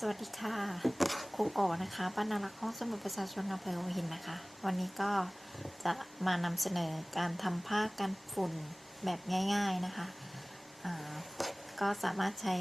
สวัสดีค่ะครูโกนะคะบ้านนารักห้องสมุดประชาชนอำเภอหัวหินนะคะ วันนี้ก็จะมานำเสนอการทำผ้ากันฝุ่นแบบง่าย ๆนะคะก็สามารถใช้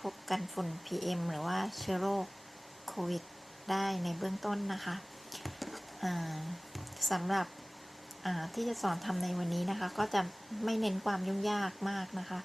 พวกกันฝุ่น PM หรือว่าเชื้อโรคโควิด ได้ในเบื้องต้นนะคะสำหรับที่จะสอนทำในวันนี้นะคะ ก็จะไม่เน้นความยุ่งยากมากนะคะ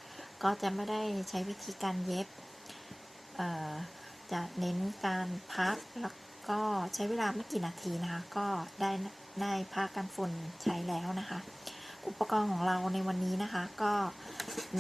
ก็จะไม่ได้ใช้วิธีการเย็บ จะเน้นการพับแล้วก็ใช้เวลาไม่กี่นาทีนะคะ ก็ได้ได้ผ้ากันฝุ่นใช้แล้วนะคะ อุปกรณ์ของเราในวันนี้นะคะ ก็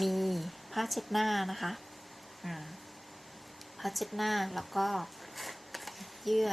มีผ้าเช็ดหน้านะคะผ้าเช็ดหน้าแล้วก็เยื่อ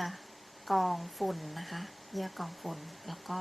กองฝุ่นนะคะ เยื่อกองฝุ่นแล้วก็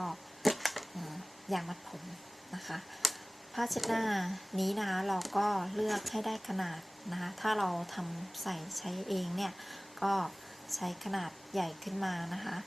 ยางมัดผมนะคะ ผ้าเช็ดหน้านี้นะคะเราก็เลือกให้ได้ขนาดนะคะ ถ้าเราทำใส่ใช้เองเนี่ย ก็ใช้ขนาดใหญ่ขึ้นมานะคะ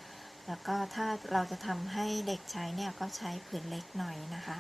แล้วก็ถ้าเราจะทำให้เด็กใช้เนี่ยก็ใช้ผืนเล็กหน่อยนะคะ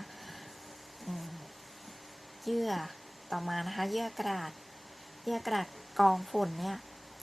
เยื่อต่อมานะคะเยื่อกระดาษ เยื่อกระดาษกองฝุ่นเนี่ย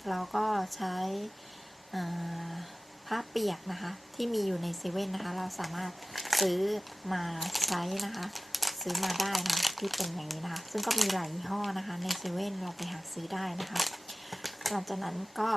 เราก็ใช้ผ้าเปียกนะคะ ที่มีอยู่ในเซเว่นนะคะ เราสามารถซื้อมาใช้นะคะ ซื้อมาได้นะที่เป็นอย่างนี้นะคะ ซึ่งก็มีหลายยี่ห้อนะคะ ในเซเว่นเราไปหาซื้อได้นะคะ หลังจากนั้นก็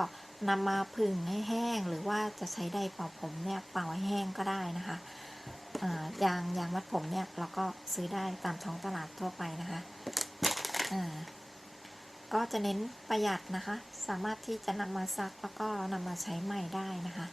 นำมาผึ่งให้แห้ง หรือว่าจะใช้ไดร์เป่าผมเนี่ยเป่าให้แห้งก็ได้นะคะยางยางมัดผมเนี่ยเราก็ซื้อได้ตามท้องตลาดทั่วไปนะคะก็จะเน้นประหยัดนะคะ สามารถที่จะนำมาซักแล้วก็นำมาใช้ใหม่ได้นะคะ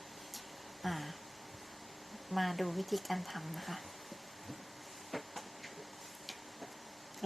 มาดูวิธีการทำนะคะ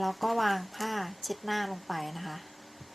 เราก็วางผ้าเช็ดหน้าลงไปนะคะ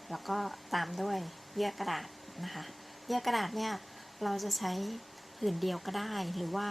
แล้วก็ตามด้วยเยื่อกระดาษนะคะ เยื่อกระดาษเนี่ยเราจะใช้ผืนเดียวก็ได้หรือว่า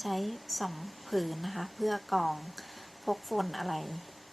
ใช้สองผืนนะคะ เพื่อกองพกฝุ่นอะไร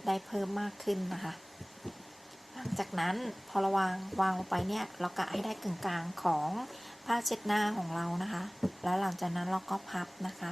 ได้เพิ่มมากขึ้นนะคะ หลังจากนั้นพอเราวางวางลงไปเนี่ยเรากะให้ได้กึ่งกลางของผ้าเช็ดหน้าของเรานะคะ แล้วหลังจากนั้นเราก็พับนะคะ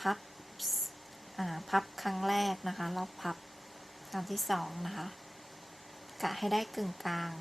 พับ พับครั้งแรกนะคะแล้วพับครั้งที่สองนะคะ กะให้ได้กึ่งกลาง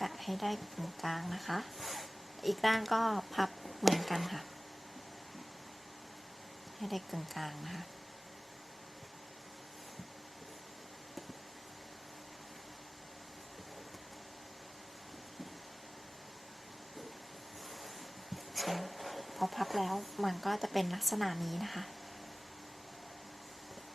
กะให้ได้กึ่งกลางนะคะ อีกด้านก็พับเหมือนกันค่ะ ให้ได้กึ่งกลางนะคะ พอพับแล้วมันก็จะเป็นลักษณะนี้นะคะ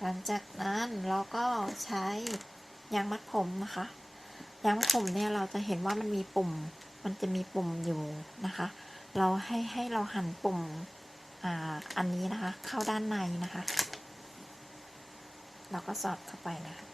หลังจากนั้นเราก็ใช้ยางมัดผมนะคะ ยางมัดผมเนี่ยเราจะเห็นว่ามันมีปุ่ม มันจะมีปุ่มอยู่นะคะ เราให้ให้เราหันปุ่มอ่าอันนี้นะคะ เข้าด้านในนะคะ เราก็สอดเข้าไปนะคะ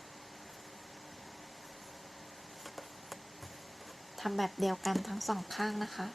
ทำแบบเดียวกันทั้งสองข้างนะคะ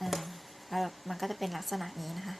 อ่าแล้วมันก็ จะเป็นลักษณะนี้นะคะ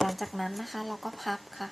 หลังจากนั้นนะคะเราก็พับค่ะ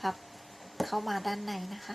พับเข้ามาด้านในนะคะ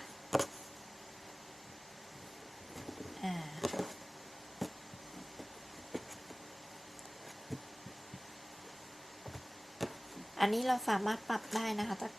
อันนี้เราสามารถปรับได้นะคะถ้า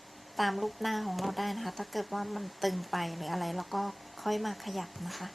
ตามรูปหน้าของเราได้นะคะ ถ้าเกิดว่ามันตึงไปหรืออะไรเราก็ค่อยมาขยับนะคะ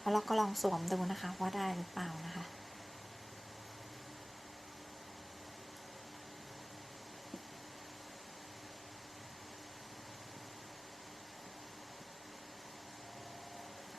แล้วเราก็ลองสวมดูนะคะว่าได้หรือเปล่านะคะ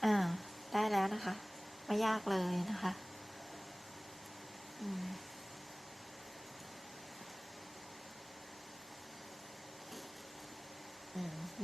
อ่า ได้ แล้วนะคะ ไม่ยากเลยนะคะ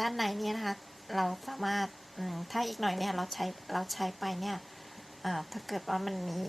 ด้านในเนี่ยนะคะ เราสามารถถ้าอีกหน่อยเนี่ยเราใช้เราใช้ไปเนี่ยถ้าเกิดว่ามันมี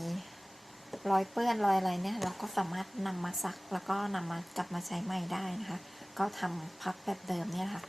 รอยเปื้อนรอยอะไรเนี่ย เราก็สามารถนำมาซัก แล้วก็นำมากลับมาใช้ใหม่ได้นะคะ ก็ทำพับแบบเดิมเนี่ยค่ะ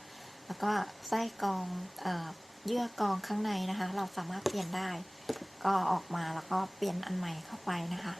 แล้วก็ไส้กรอง เยื่อกรองข้างในนะคะ เราสามารถเปลี่ยนได้ ก็ออกมาแล้วก็เปลี่ยนอันใหม่เข้าไปนะคะ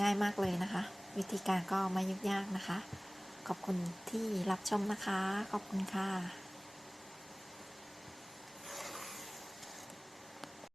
ง่ายมากเลยนะคะ วิธีการก็ไม่ยุ่งยากนะคะ ขอบคุณที่รับชมนะคะ ขอบคุณค่ะ